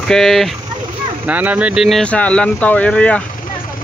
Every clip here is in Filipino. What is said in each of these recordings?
Okay. Nanami din sa Lantaw area.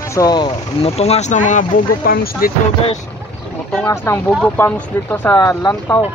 So, mutungas ng mga bugo palms dito guys. Mutungas ng bugo palms dito sa Lantaw.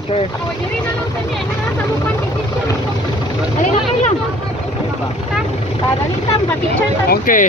Okay. Okay.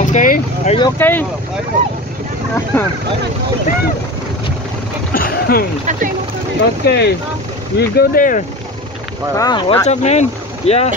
Okay. Are you okay? Okay. We go there. Ah, what's up man? Yeah.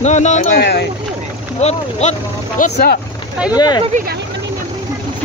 No, no, no. What what what's up? Yeah.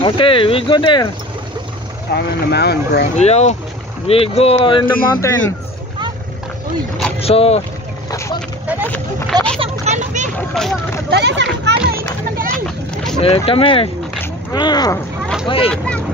Okay, we go there. I'm in the mountain, bro. Yo, we go in the mountain. So, Dali sa kukalo, babe.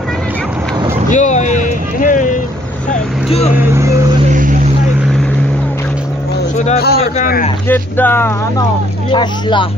That you can get the, ano, view. Tesla.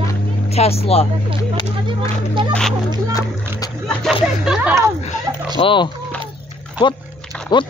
Tesla. Oh, what, what?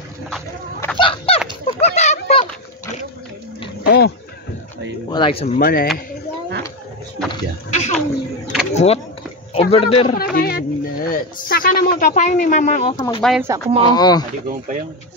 Oh, Well, like some money. what? Over there? Nuts. Saka na mo papayo ni mama o ka magbayad sa ako mo. Oo.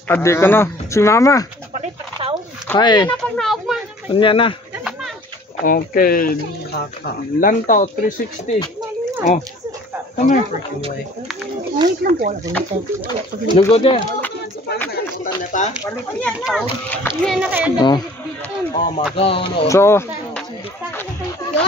Adi ko na. Si mama. Palit pa tao. Hi. Na pag naog man. Kanya na. Okay. Lantaw 360. Oh. Come here. Wait lang po. Wala ko You go there. Yan na kaya Oh. Oh my god. So,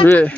we,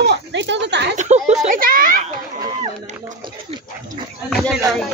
Humo, dito sa taas. Wait ah! Na tamo.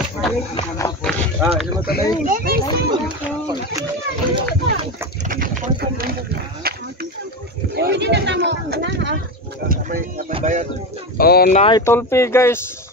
oh, naitulpi guys.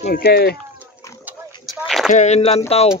Okay. Here in Lantaw.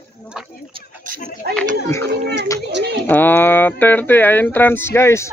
Ah, 30 entrance guys.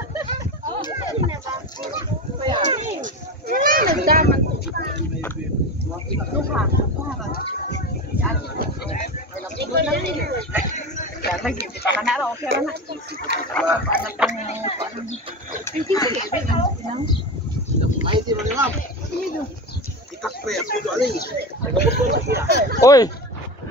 Oy,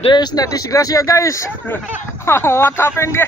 there is na disgrasya guys. What happened there?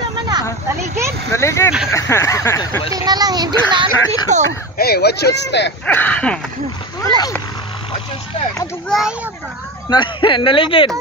Sama na. Taligid. Naligid. Hindi na lang. Hindi na ano dito. Hey, what's your step? Aduh gaya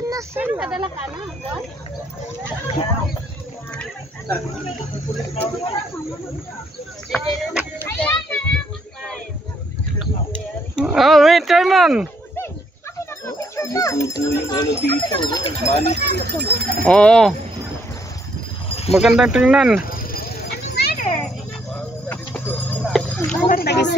Oh, wait, Raymond. Oh, magandang tingnan. Ano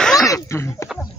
matter?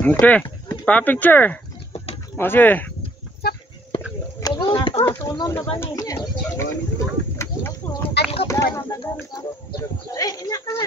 Okay. Pa-picture. Okay. Tulong na ba ni? Ko ba? Ina ka na.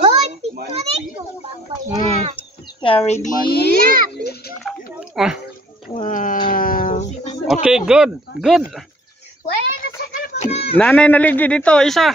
Hoy, picture ko. Carry B. Ah, Wow. Okay, good. Good. Nanay naligid dito, isa.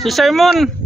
Si Simon.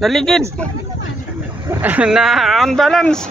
Naligid. na on balance.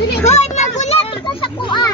Hoy, magulat ka sa kuha.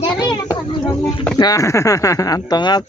Dari na sa tungat.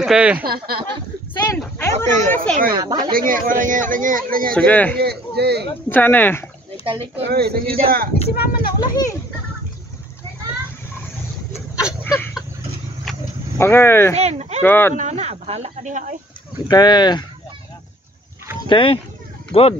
Okay. Sen, ayaw mo na sen. Bahala lingi, lingi, lingi. Sige. Lingi, Jay. Saan eh? Hey, lingi sa. Si mama na ulahi. Okay. Ayaw Good. mo na na. Bahala ka diha. Ay. Okay. Okay. Good.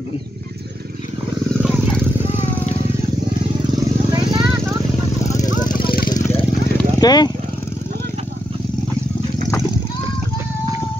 Okay.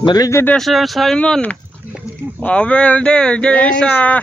Naligid na siya Simon. Over there, there is a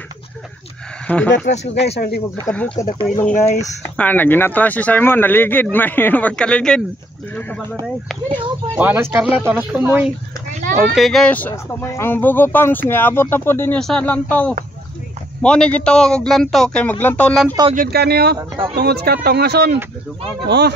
Pinatras ko guys, hindi magbukad-bukad ako ilong guys. Ah, naginatras si Simon, naligid, may pagkaligid. Ilong kabalo na eh. Walas Carla, talas tumoy. Okay guys, ang Bugo Palms ni abot na po din sa lantaw. Mo ni gitawag og lantaw kay maglantaw-lantaw jud kaniyo. Tungod sa tungason. Oh.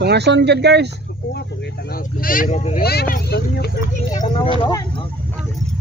Tungason jud guys.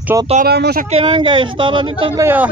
So tara mo sa kinan guys, tara dito tayo.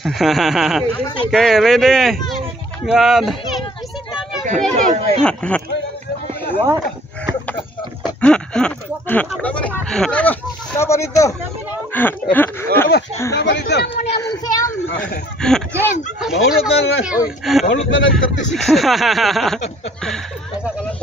okay. Ready. God. Dapat dito. Dapat dito. Jen, Mahulog na na. Mahulog na ng 36.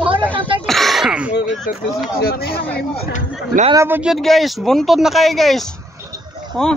mahulog ang 30. Mahulog ng 36 yan. Nanabot yun guys, buntod na kayo guys. Oh.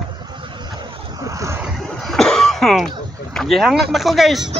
Gihangak na ko guys.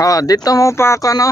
Oh, dito mo pa ako no.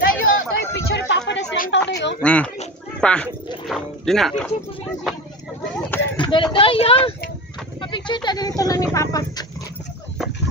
Dayo, dayo, picture pa ako na silang tao dayo. Hmm. Pa. Di na. Dayo, dayo. Pa-picture tayo dito lang ni Papa.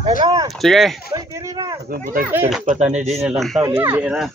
Ela, Sige. toy diri na. Kung butag patan ni di na lang tao, lili na.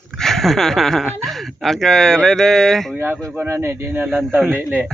okay, ready. Kung ako ko na ni, di na lang tao, lili.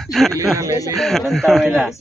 Lang tao nila.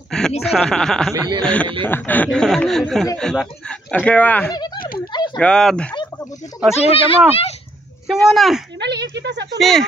Lili lang lili. Tula. okay ba? God. O sige ka mo. Sige mo na. Maliit kita sa Sige.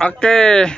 Oke.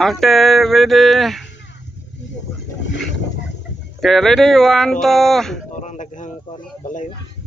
Oke, ready. oke ready. Wanto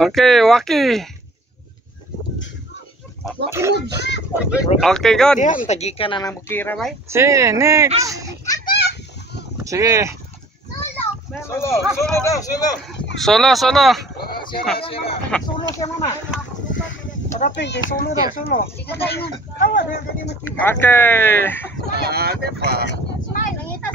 oke Waki. Okay, good. Diya, tagikan na ng bukira bay. Sige, next. Sige. Solo, solo daw, solo. Solo, solo. Solo siya mama. Padaping kay solo daw, solo. Okay.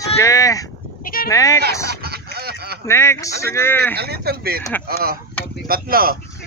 Siya. Sige. Next. Next. Sige. A little bit. Oh, tatlo.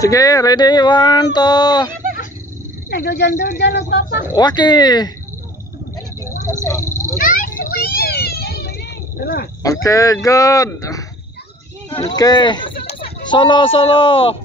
Sige, ready. One, two. Ang papa. Waki. Okay, good. Okay. Solo, solo.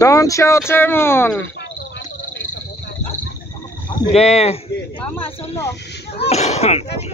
Don't shout, Simon. Okay. Mama, solo.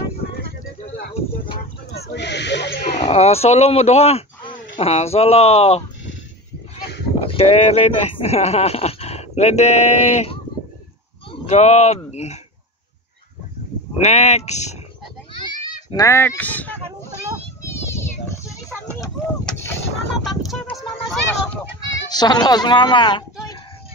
Ah, solo mo doha. Ah, solo. Oke lede lede god next. Next. Solo mama.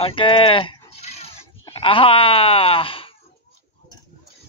Oke aha.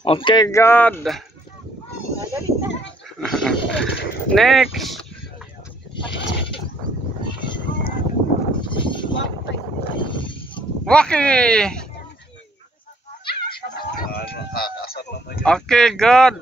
Oke god. Next. Waki! Okay, good.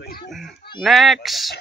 Next.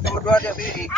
Nomor dua dia, Bi.